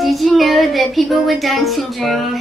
Did you know that people with Down syndrome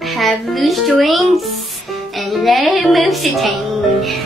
have loose joints and low mobility?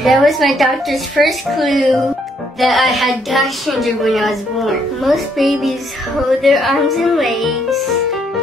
That was my doctor's first clue that I had Down syndrome when I was born. Most babies hold their arms and legs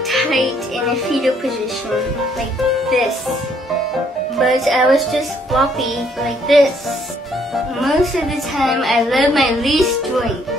tight in a fetal position, like this. But I was just floppy, like this. Most of the time, I love my loose joints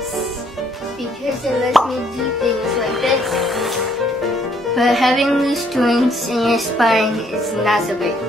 But having loose joints in your spine is not so great.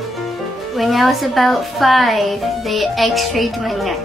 When I was about five, they x-rayed my neck.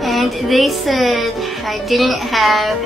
And they said I didn't have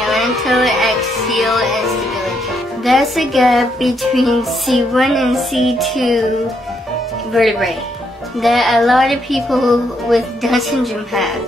atlantoaxial instability. That's a gap between C1 and C2 vertebrae that a lot of people with Down syndrome have.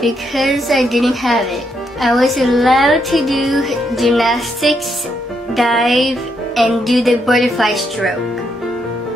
Because I didn't have it, I was allowed to do gymnastics, dive, and do the butterfly stroke.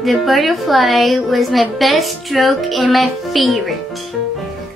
The butterfly was my best stroke and my favorite.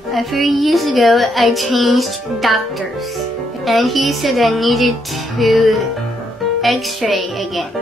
A few years ago, I changed doctors, and he said I needed to x-ray again.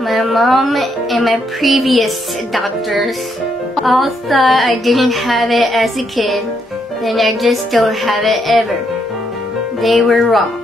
My mom and my previous doctors all thought I didn't have it as a kid, then I just don't have it ever they were wrong.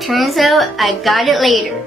Turns out I got it later.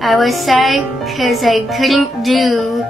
I was sad because I couldn't do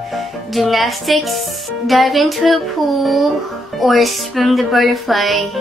gymnastics, dive into a pool, or swim the butterfly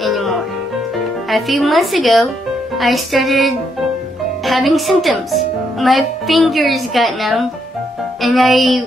anymore. A few months ago, I started having symptoms. My fingers got numb, and I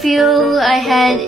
feel I had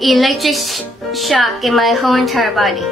electric sh shock in my whole entire body.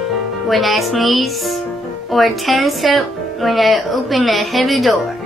When I sneeze, or tense up when I open a heavy door,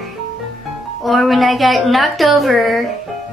or when I got knocked over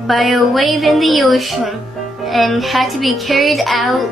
by a wave in the ocean and had to be carried out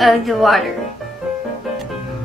of the water.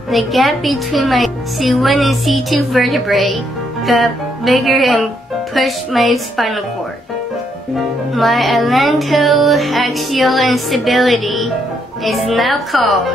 The gap between my C1 and C2 vertebrae got bigger and pushed my spinal cord. My atlantoaxial instability is now called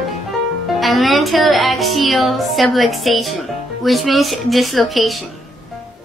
Atlantoaxial subluxation, which means dislocation,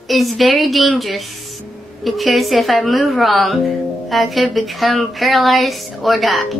is very dangerous because if I move wrong, I could become paralyzed or die.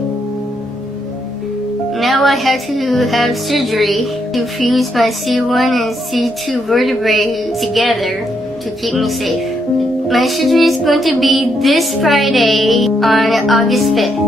Now I have to have surgery to fuse my C1 and C2 vertebrae together to keep me safe. My surgery is going to be this Friday on August 5th.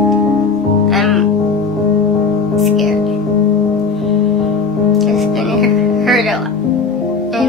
I'm scared.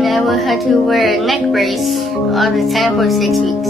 I will have to wear a neck brace all the time for six weeks.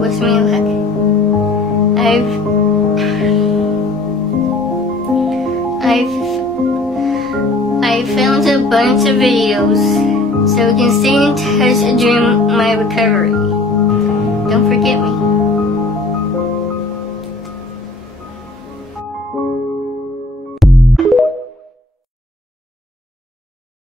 Wish me luck. I've I've I filmed a bunch of videos so we can stay in touch during my recovery.